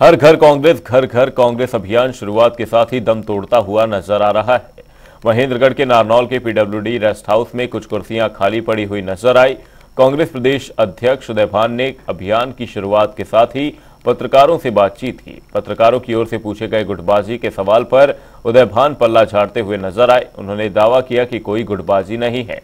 हर घर कांग्रेस, घर घर कांग्रेस अभियान शुरुआत के साथ ही दम तोड़ता हुआ नज़र आ रहा है। महेंद्रगढ़ के नारनौल के पीडब्ल्यूडी रेस्ट हाउस में कुछ कुर्सियाँ खाली पड़ी हुई नज़र आई। कांग्रेस प्रदेश अध्यक्ष उदय भान ने अभियान की शुरुआत के साथ ही पत्रकारों से बातचीत की। पत्रकारों की ओर से पूछे गए गुटबाजी के सवाल पर उदय भान पल्ला झाड़ते हुए नज़र आए। उन्होंने दावा किया कि कोई गुटबाजी नहीं है।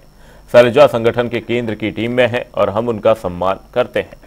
सैलजा संगठन के केंद्र की टीम में है और हम उनका सम्मान करते हैं।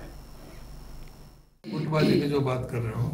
गुटबाजी की जो बात कर रहे हो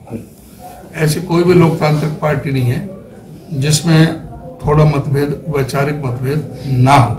ऐसी कोई भी लोकतांत्रिक पार्टी नहीं है जिसमें थोड़ा मतभेद वैचारिक मतभेद ना हो।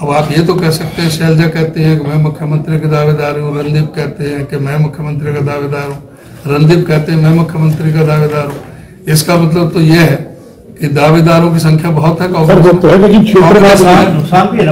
अब आप ये तो कह सकते हैं शैलजा कहते हैं कि मैं मुख्यमंत्री का दावेदार हूँ रणदीप कहते हैं कि मैं मुख्यमंत्री का दावेदार हूँ रणदीप कहते हैं मैं मुख्यमंत्री का दावेदार हूँ। इसका मतलब तो यह है कि दावेदारों की संख्या बहुत है कांग्रेस तो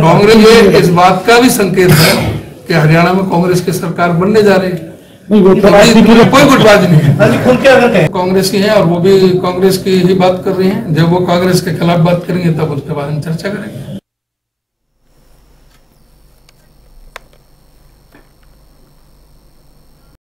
कांग्रेस ये इस बात का भी संकेत है कि हरियाणा में कांग्रेस की सरकार बनने जा रही है। नहीं वो तो कोई गुटबाजी नहीं है। खुल के अगर कांग्रेस की है और वो भी कांग्रेस की ही बात कर रही हैं। जब वो कांग्रेस के खिलाफ बात करेंगे तब उसके बारे में चर्चा करेंगे।